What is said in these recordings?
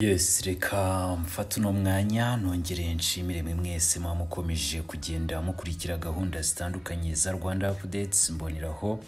yes reka mfate uno mwanya nongere nshimire mwe mwese muba mukomeje kugenda mukurikira gahunda zitandukanye za rwanda updates. Mboneraho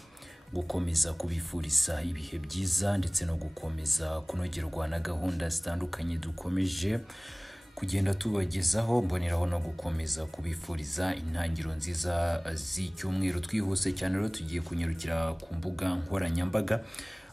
gukomeza kubifuriza ibihe byiza ndetse no gukomeza kunogerwa na gahunda zitandukanye dukomeje kugenda tubagezaho. Mboneraho no gukomeza kubifuriza intangiriro nziza z'icyumweru twihuse cyane rero tugiye kunyarukira ku mbuga nkoranyambaga.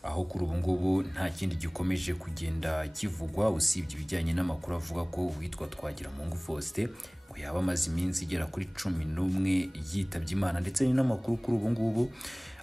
Aho kuri ubu ngubu nta kindi gikomeje kugenda kivugwa usibye ibijyanye n'amakuru avuga ko uwitwa Twagiramungu Faustin ngo yaba amaze iminsi igera kuri cumi n'umwe yitabye Imana ndetse ni n'amakuru kuri ubu ngubu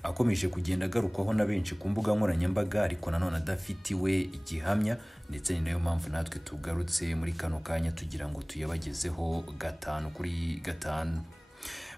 akomeje kugenda agarukwaho na benshi ku mbuga nkoranyambaga ariko nanone adafitiwe igihamya ndetse ni na yo mpamvu natwe tugarutse muri kano kanya tugira ngo tuyabagezeho gatanu kuri gatanu.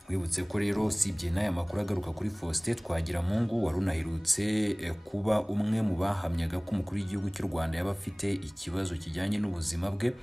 Mwibutse ko rero usibye n'aya makuru agaruka kuri Faustin Twagiramungu wari unaherutse eh, kuba umwe mu bahamyaga ko umukuru w'igihugu cy'u Rwanda yaba afite ikibazo kijyanye n'ubuzima bwe.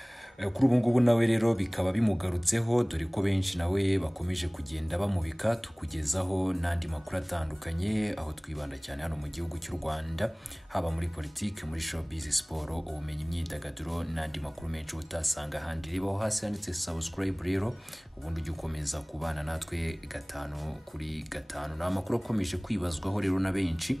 Kuri ubu ngubu nawe rero bikaba bimugarutseho dore ko benshi nawe bakomeje kugenda bamubika tukugezaho n'andi makuru atandukanye aho twibanda cyane hano mu gihugu cy'u Rwanda haba muri politiki muri showbiz siporo ubumenyi imyidagaduro n'andi makuru menshi utasanga ahandi. Rebaho hasi handitse subscribe rero ubundi ujya ukomeza kubana natwe gatanu kuri gatanu. Ni amakuru akomeje kwibazwaho rero na benshi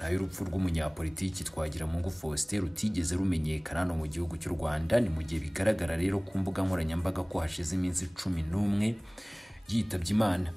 n'ay'urupfu rw'umunyapolitiki Twagiramungu Faustin rutigeze rumenyekana hano mu gihugu cy'u Rwanda. Ni mu gihe bigaragara rero ku mbuga nkoranyambaga ko hashize iminsi cumi n'umwe yitabye Imana.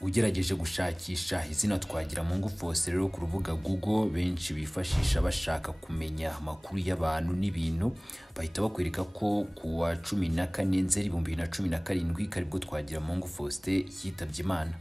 Ugerageje gushakisha izina Twagiramungu Faustin rero ku rubuga Google benshi bifashisha bashaka kumenya amakuru y'abantu n'ibintu. Bahita bakwereka ko ku wa cumi na kane nzeri ibihumbi bibiri na cumi na karindwi karibwo Twagiramungu Faustin yitabye Imana.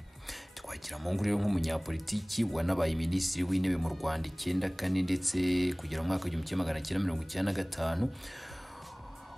Twagiramungu rero nk'umunyapolitiki wanabaye minisitiri w'intebe mu Rwanda icyenda kane ndetse kugera mu mwaka w'igihumbi kimwe magana cyenda mirongo icyenda na gatanu.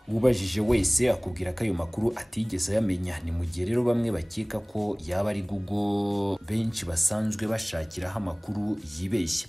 Ubajije wese akubwira ko ayo makuru atigeze ayamenya ni mu gihe rero bamwe bakeka ko yaba ari Google benshi basanzwe bashakiraho amakuru yibeshya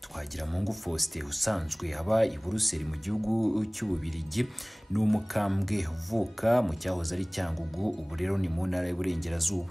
Twagiramungu Faustin usanzwe aba i Buruseli mu gihugu cy'Ububirigi ni umukambwe uvuka mu cyahoze ari Cyangugu ubu rero ni mu ntara y'Uburengerazuba.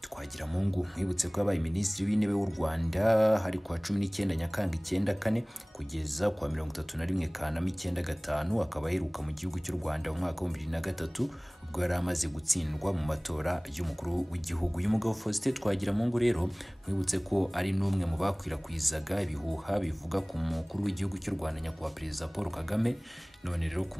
Twagiramungu mwibutse ko yabaye minisitiri w'intebe w'u Rwanda hari kuwa cumi n'icyenda Nyakanga icyenda kane kugeza kuwa mirongo itatu na rimwe Kanama icyenda gatanu akaba aheruka mu gihugu cy'u Rwanda mu mwaka w'ibihumbi bibiri na gatatu ubwo yari amaze gutsindwa mu matora y'umukuru w'igihugu. Uyu mugabo Faustin Twagiramungu rero mwibutse ko ari n'umwe mu bakwirakwizaga ibihuha bivuga ku mukuru w'igihugu cy'u Rwanda nyakubahwa perezida Paul Kagame none rero ku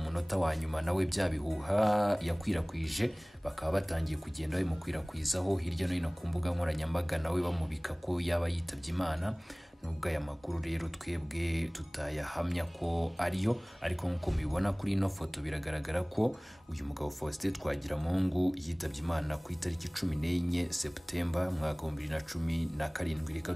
munota wa nyuma nawe bya bihuha yakwirakwije bakaba batangiye kugenda babimukwirakwizaho hirya no hino ku mbuga nkoranyambaga nawe bamubika ko yaba yitabye Imana nubwo aya makuru rero twebwe tutayahamya ko ariyo ariko nk'uko mubibona kuri ino foto biragaragara ko uyu mugabo Faustin Twagiramungu yitabye Imana ku itariki cumi n'enye Septemba mwaka w'ibihumbi bibiri na cumi na karindwi. Reka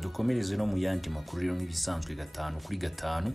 dukomereze no mu yandi makuru rero nk'ibisanzwe gatanu kuri gatanu.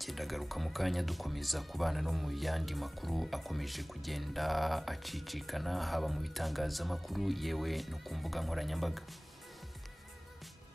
Genda garuka mu kanya dukomeza kubana no mu yandi makuru akomeje kugenda acicikana haba mu bitangazamakuru yewe no ku mbuga nkoranyambaga.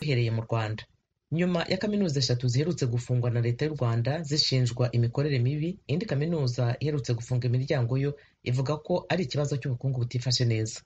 Uhereye mu rwanda. Nyuma ya kaminuza eshatu ziherutse gufungwa na leta y'u rwanda zishinjwa imikorere mibi indi kaminuza iherutse gufunga imiryango yo ivuga ko ari ikibazo cy'ubukungu butifashe neza.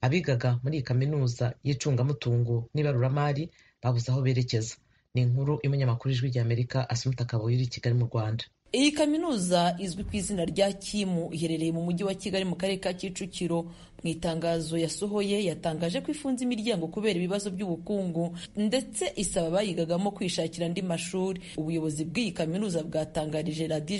Abigaga muri iyi kaminuza y'icungamutungo n'ibaruramari babuze aho berekeza. Ni inkuru y'umunyamakuru ijwi ry'amerika asumuta kabuye iri i kigali mu rwanda. Iyi kaminuza izwi ku izina rya kimu iherereye mu mujyi wa kigali mu karere ka kicukiro. Mu itangazo yasohoye yatangaje ko ifunze imiryango kubera ibibazo by'ubukungu ndetse isaba abayigagamo kwishakira andi mashuri. Ubuyobozi bw'iyi kaminuza bwatangarije radiyo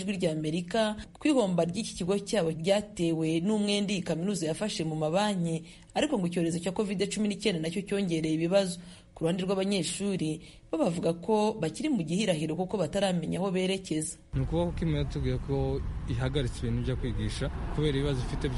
ijwi rya amerika ko ihomba ry'iki kigo cyabo ryatewe n'umwenda iyi kaminuza yafashe mu mabanki ariko ngo icyorezo cya covid cumi n'icyenda na cyo cyongereye ibibazo. Ku ruhande rw'abanyeshuri bo bavuga ko bakiri mu gihirahiro kuko bataramenya aho berekeza. Ni ukuvuga ko imwe yatubwiye ko ihagaritse ibintu byo kwigisha kubera ibibazo ifite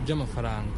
by'amafaranga.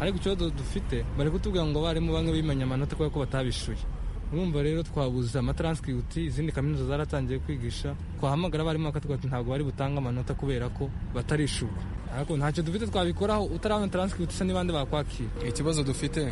Ariko ikibazo dufite bari kutubwira ngo abarimu bamwe bimenya amanota kubera ko batabishuye. Urumva rero twabuze amataransikiriti izindi kaminuza zaratangiye kwigisha twahamagara abarimu bakatubwira ati ntabwo bari butange amanota kubera ko batarishurwa ariko ntacyo dufite twabikoraho utarabona taransikiriti isa n'ibandi bakwakira. Ikibazo dufite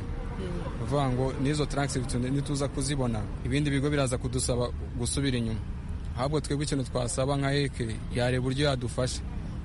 uvuga ngo n'izo taranscript nituza kuzibona. Ibindi bigo biraza kudusaba gusubira inyuma. Ahubwo twebwe ikintu twasaba nka heke yareba uburyo yadufasha.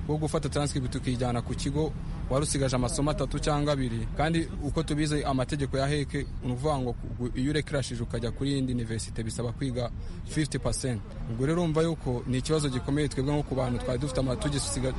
Bwo gufata taranscript tukijyana ku kigo wari usigaje amasomo atatu cyangwa abiri. Kandi uko tubizi amategeko ya heke ni ukuvuga ngo iyo urekirashije ukajya kuri yindi universite bisaba kwiga 50% ubwo rero urumva yuko ni ikibazo gikomeye twebwe nko ku bantu twari dufite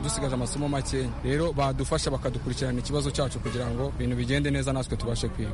dusigaje amasomo makeya rero badufasha bakadukurikirana ikibazo cyacu kugira ngo ibintu bigende neza natwe tubashe kwiga.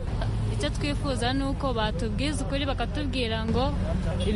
Icyo twifuza ni uko batubwiza ukuri bakatubwira ngo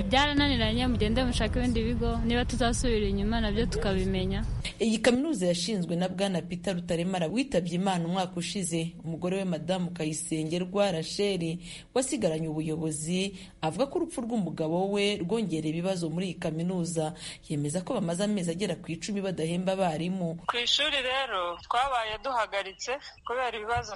byarananiranye mugende mushake ibindi bigo niba tuzasubira inyuma na byo tukabimenya. Iyi kaminuza yashinzwe na bwana peter rutaremara witabye imana umwaka ushize umugore we madamu kayisengerwa rasheli wasigaranye ubuyobozi avuga ko urupfu rw'umugabo we rwongereye ibibazo muri iyi kaminuza. Yemeza ko bamaze amezi agera ku icumi badahemba abarimu. Ku ishuri rero twabaye duhagaritse kubera ibibazo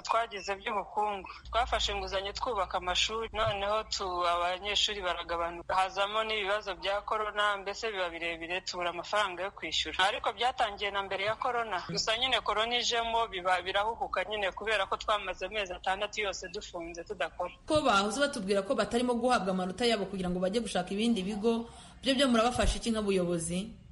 twagize by'ubukungu. Twafashe inguzanyo twubaka amashuri. Noneho tu abanyeshuri baragabanuka. Hazamo n'ibibazo bya korona mbese biba birebire tubura amafaranga yo kwishyura. Ariko byatangiye na mbere ya korona gusa nyine korona ijemo biba birahuhuka nyine kubera ko twamaze amezi atandatu yose dufunze tudakora. Ko bahoze batubwira ko batarimo guhabwa amanota yabo kugira ngo bajye gushaka ibindi bigo byo byo murabafasha iki nk'ubuyobozi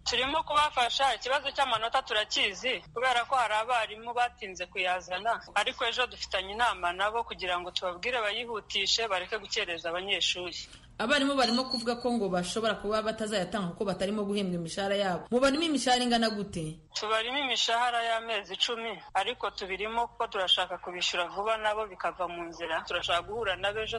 turimo kubafasha ikibazo cy'amanota turakizi kubera ko hari abarimu batinze kuyazana ariko ejo dufitanye inama nabo kugira ngo tubabwire bayihutishe bareke gukereza abanyeshuri. Abarimu barimo kuvuga ko ngo bashobora kuba batazayatanga kuko batarimo guhembwa imishahara yabo. Mubarimo imishahara ingana gute? Tubarimo imishahara y'amezi icumi ariko tubirimo kuko turashaka kubishyura vuba nabo bikava mu nzira. Turashaka guhura nabo ejo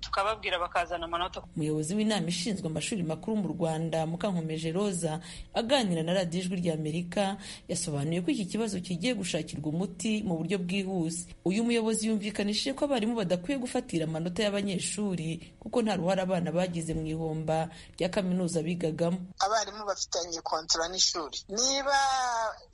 tukababwira bakazana amanota. Umuyobozi w'inama ishinzwe amashuri makuru mu rwanda mukankomeje roza aganira na radiyo ijwi ry'amerika yasobanuye ko iki kibazo kigiye gushakirwa umuti mu buryo bwihuse. Uyu muyobozi yumvikanishije ko abarimu badakwiye gufatira amanota y'abanyeshuri kuko nta ruhare abana bagize mu ihomba rya kaminuza bigagamo. Abarimu bafitanye kontora n'ishuri. Niba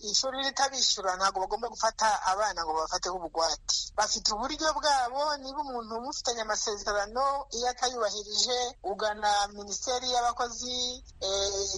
ishuri ritabishyura ntabwo bagomba gufata abana ngo babafateho ubugwate. Bafite uburyo bwabo niba umuntu mufitanye amasezerano iyo atayubahirije ugana minisiteri y'abakozi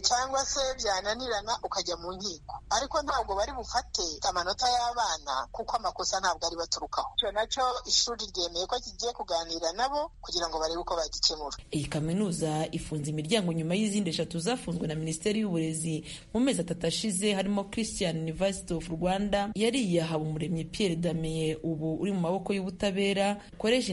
cyangwa se byananirana ukajya mu nkiko. Ariko ntabwo bari bufate amanota y'abana kuko amakosa ntabwo ari baturukaho. Icyo na cyo ishuri ryemeye ko kigiye kuganira nabo kugira ngo barebe uko bagikemura. Iyi kaminuza ifunze imiryango nyuma y'izindi eshatu zafunzwe na minisiteri y'uburezi. Mu mezi atatu ashize harimo christian university of rwanda yari iyahawe umuremyi pierre dameye ubu uri mu maboko y'ubutabera koleji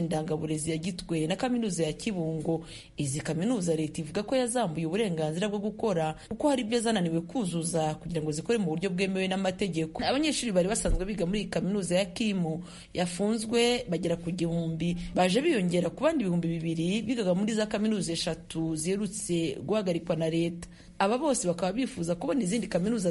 indangaburezi ya gitwe na kaminuza ya kibungo. Izi kaminuza leta ivuga ko yazambuye uburenganzira bwo gukora kuko hari ibyo zananiwe kuzuza kugira ngo zikore mu buryo bwemewe n'amategeko. Abanyeshuri bari basanzwe biga muri iyi kaminuza ya kimu yafunzwe bagera ku gihumbi baje biyongera ku bandi ibihumbi bibiri bigaga muri za kaminuza eshatu ziherutse guhagarikwa na leta. Aba bose bakaba bifuza kubona izindi kaminuza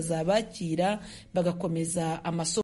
zabakira bagakomeza amasomo